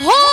हो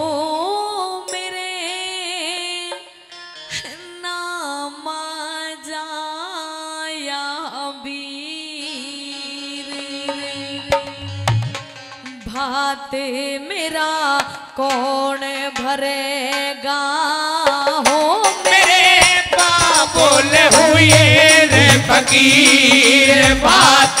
फकीर बात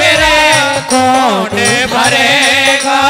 मेरे कौन भरेगा।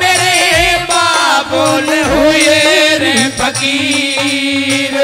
मेरे बाबुल हुए रे फकीर।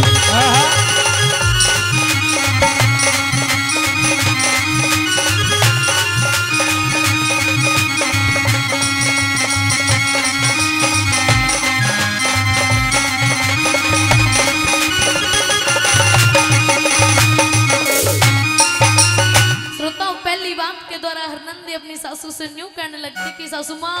बात के द्वारा हरनंदी अपनी सासू से न्यू कहने लगती कि सासू माँ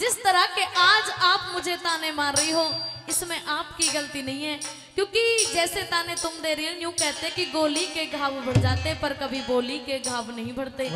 जिस तरह के आज आप मुझे ताने मार रही हो इसमें आपकी गलती नहीं है। क्योंकि जैसे ताने तुम दे रही हो न्यू कहते कि गोली के घाव बढ़ जाते पर कभी बोली के घाव नहीं बढ़ते।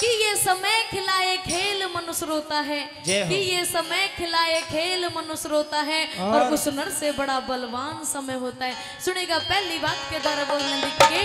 कि ये समय खिलाए खेल मनुष्य रोता है। कि ये समय खिलाए खेल मनुष्य रोता है और उस नर से बड़ा बलवान समय होता है। सुनेगा पहली बात के द्वारा बोलने के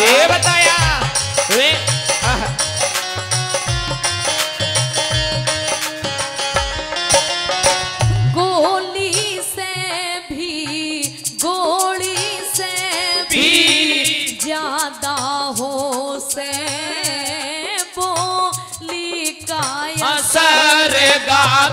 ये बताया। वे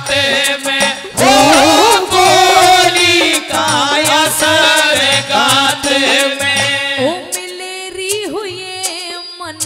गाते में। हो गोली का असर गाते में। ओ मिलेरी हुए मन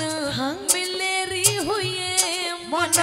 मिलेरी हुए मन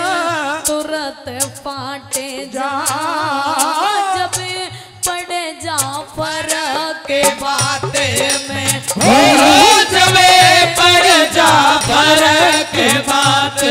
तुरंत फाटे जा। जब पड़ जा फरक के बाते में। हो जबे पड़ जा फरक बात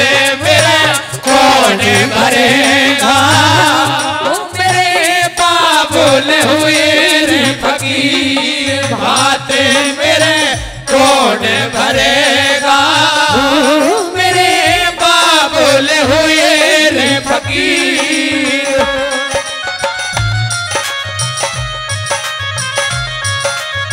बात मेरे कौन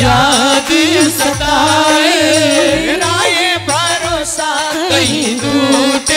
याद सताए। राय भरोसा कहीं टूट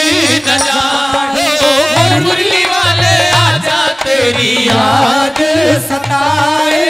न जाए। मुरली वाले आजा तेरी याद सताए।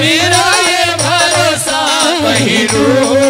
मेरा ये भरोसा कहीं टूट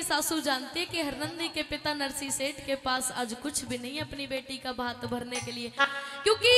की सासू जानती है कि हरनंदी के पिता नरसी सेठ के पास आज कुछ भी नहीं अपनी बेटी का भात भरने के लिए। क्योंकि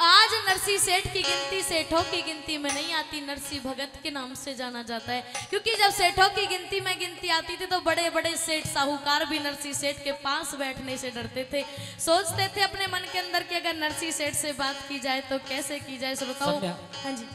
आज नरसी सेठ की गिनती सेठों की गिनती में नहीं आती नरसी भगत के नाम से जाना जाता है। क्योंकि जब सेठों की गिनती में गिनती आती थी तो बड़े बड़े सेठ साहूकार भी नरसी सेठ के पास बैठने से डरते थे। सोचते थे अपने मन के अंदर कि अगर नरसी सेठ से बात की जाए तो कैसे की जाए श्रोताओं। हाँ जी।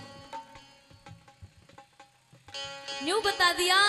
न्यू बता दिया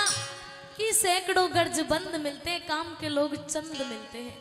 कि सैकड़ों गर्ज बंद मिलते हैं काम के लोग चंद मिलते हैं।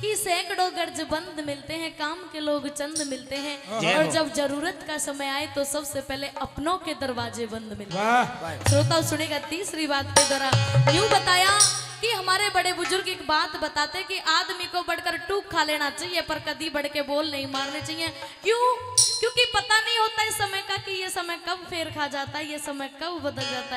कि सैकड़ों गर्ज बंद मिलते हैं काम के लोग चंद मिलते हैं। और जब ज़रूरत का समय आए तो सबसे पहले अपनों के दरवाजे बंद मिलते हैं। श्रोता सुनेगा तीसरी बात के द्वारा यूँ बताया कि हमारे बड़े बुज़ुर्ग एक बात बताते कि आदमी को बढ़कर टूक खा लेना चाहिए पर कभी बढ़ के बोल नहीं मारने चाहिए। क्यों? क्योंकि पता नहीं होता इस समय का कि ये समय कब फेर खा जाता है ये समय कब बदल जाता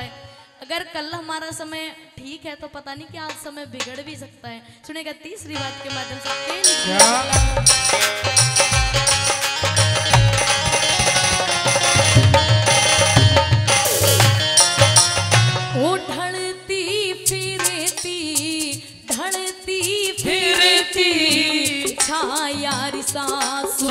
है। अगर कल हमारा समय ठीक है तो पता नहीं कि आज समय बिगड़ भी सकता है। सुनेगा तीसरी बात के माध्यम से के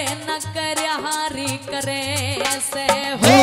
घमंड न कर हारी करे से हो।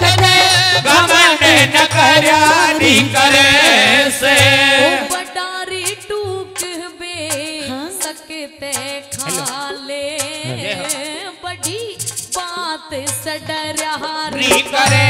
कदे घमंड न करयारी करे से बडारी टूक बे सकते खा ले। बड़ी बात से डर हारी करे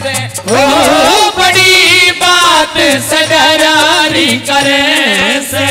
से ओ बड़ी बात सडरारी करे से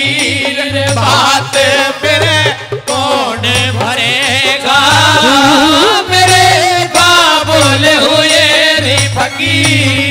फकीर बात मेरे कौन भरेगा? मेरे बाबुल हुए रे फकीर।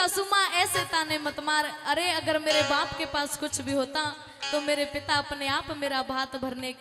सासू माँ, ऐसे ताने मत मार। अरे, अगर मेरे बाप के पास कुछ भी होता तो मेरे पिता अपने आप मेरा भात भरने,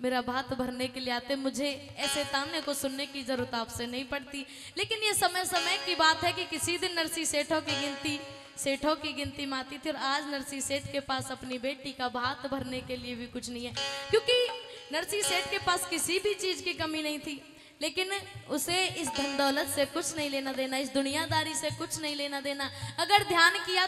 मेरा भात भरने के लिए आते। मुझे ऐसे ताने को सुनने की ज़रूरत आपसे नहीं पड़ती। लेकिन ये समय समय की बात है कि किसी दिन नरसी सेठों की गिनती, सेठों की गिनती में आती थी और आज नरसी सेठ के पास अपनी बेटी का भात भरने के लिए भी कुछ नहीं है। क्योंकि नरसी सेठ के पास किसी भी चीज़ की कमी नहीं थी। लेकिन उसे इस धन दौलत से कुछ नहीं लेना देना इस दुनियादारी से कुछ नहीं लेना देना। अगर ध्यान किया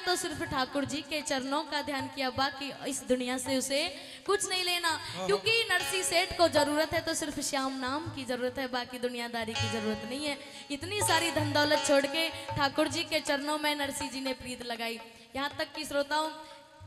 तो सिर्फ़ ठाकुर जी के चरणों का ध्यान किया बाकी इस दुनिया से उसे कुछ नहीं लेना। क्योंकि नरसी सेठ को ज़रूरत है तो सिर्फ़ श्याम नाम की ज़रूरत है बाकी दुनियादारी की ज़रूरत नहीं है। इतनी सारी धन दौलत छोड़ के ठाकुर जी के चरणों में नरसी जी ने प्रीत लगाई। यहाँ तक कि श्रोताओं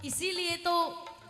इसीलिए तो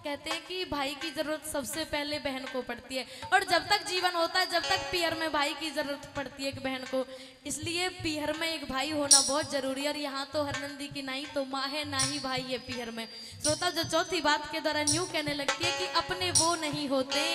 कहते हैं कि भाई की ज़रूरत सबसे पहले बहन को पड़ती है। और जब तक जीवन होता है, जब तक पीहर में भाई की ज़रूरत पड़ती है एक बहन को। इसलिए पीहर में एक भाई होना बहुत ज़रूरी है। और यहाँ तो हरनंदी की नाई तो माँ है, ना ही भाई है पीहर में। श्रोता, जो चौथी बात के दौरान यूँ कहने लगती है कि अपने वो नहीं होते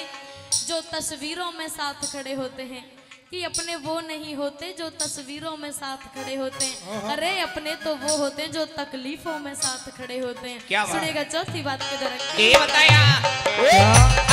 जो तस्वीरों में साथ खड़े होते हैं। कि अपने वो नहीं होते जो तस्वीरों में साथ खड़े होते हैं। अरे अपने तो वो होते हैं जो तकलीफों में साथ खड़े होते हैं। क्या बात? सुनेगा चौथी बात के ये बताया।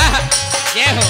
आह, जय हो।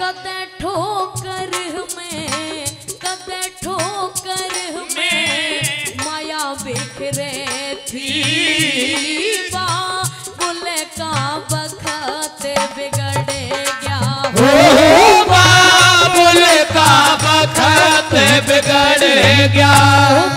कदे ठोकर में कदे ठोकर में। माया बिखरे थी। बखत बिगड़ गया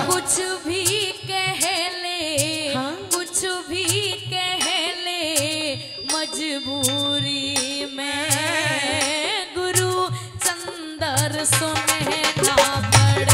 कुछ भी कह ले कुछ भी कह ले मजबूरी में गुरु चंदर सुनना पड़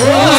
ओ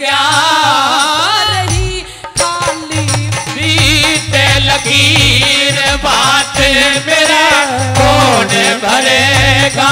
लिखड़ खाली बीते लकीर बात मेरा कौन भरेगा?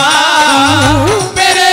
मेरे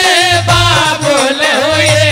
बाबुल हुए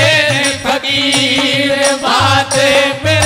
फकीर बात मेरे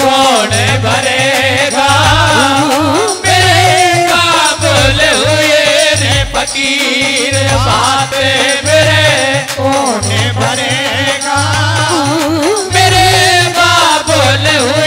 कौन भरेगा? मेरे काबुल हुए ने फकीर बात कौन भरेगा? मेरे बाबुल हुए